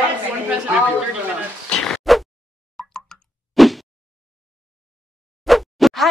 Hi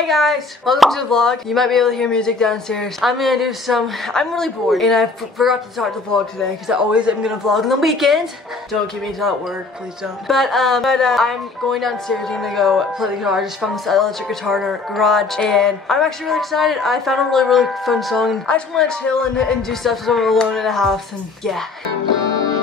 guys, welcome to the vlog. You might be able to hear music downstairs. I'm gonna do some, I'm really bored and I forgot to start the vlog today because I always am gonna vlog on the weekends. Don't give me that word, please don't. But um, but uh, I'm going downstairs, I'm gonna go play the guitar. I just found this electric guitar in our garage and I'm actually really excited. I found a really, really fun song. I just wanna chill and, and do stuff so I'm alone in the house and yeah.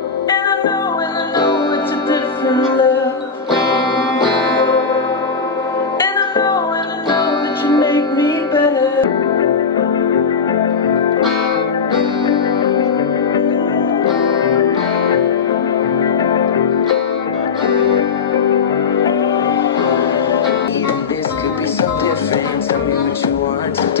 You to do.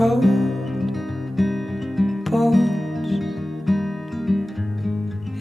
Cold bones.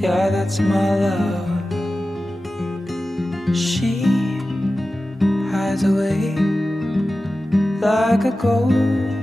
Yeah, that's my love. She hides away like a ghost.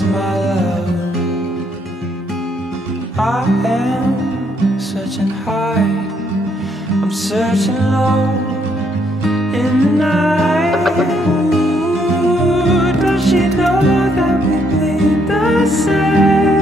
Oh, my love? I am searching high. I'm searching low in the night. Ooh, does she know that we bleed the same?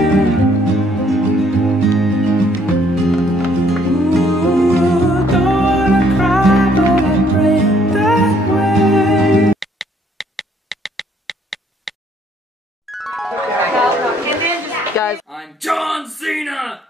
Guys, I'm John Cena!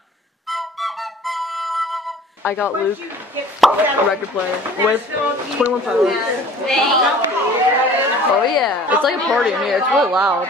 I got Luke a record player with 21 Pilots. Oh yeah, it's like a party in here. It's really loud.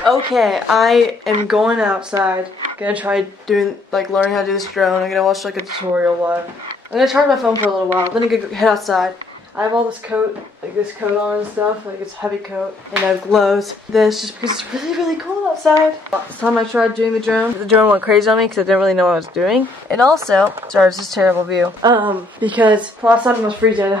Okay, I am going outside. Gonna try doing like learning how to do this drone. I'm gonna watch like a tutorial live. I'm gonna charge my phone for a little while. Then I'm gonna head outside. I have all this coat, like this coat on and stuff, like it's heavy coat, and I have gloves. This just because it's really, really cold outside. Last time I tried doing the drone, the drone went crazy on me because I didn't really know what I was doing. And also, sorry, it's just terrible view. Um, because last time it was freezing, I didn't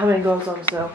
have any gloves on, so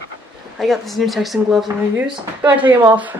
I got these new texting gloves I'm gonna use. I'm gonna take them off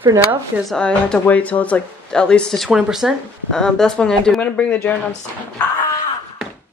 for now because I have to wait till it's like at least to 20%. Um, but that's what I'm gonna do. I'm gonna bring the drone on. Ah!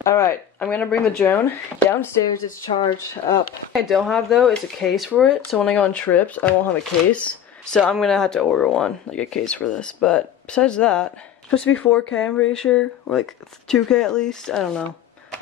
Alright, I'm gonna bring the drone downstairs. It's charged up. I don't have though is a case for it. So when I go on trips, I won't have a case. So I'm gonna have to order one, like a case for this. But besides that, supposed to be 4K. I'm pretty sure, or like 2K at least. I don't know.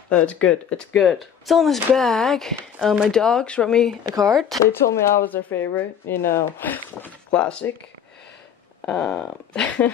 But it's good. It's good. It's all in this bag. Um, my dogs wrote me a card. They told me I was their favorite. You know, classic. Um,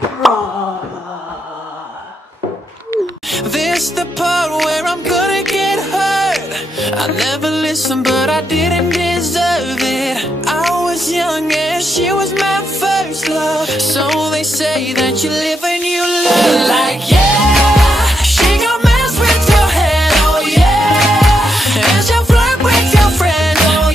This the part where I'm gonna get hurt. I never listened, but I didn't deserve it. I was young and she was my first love. So they say that you live and you learn. Like,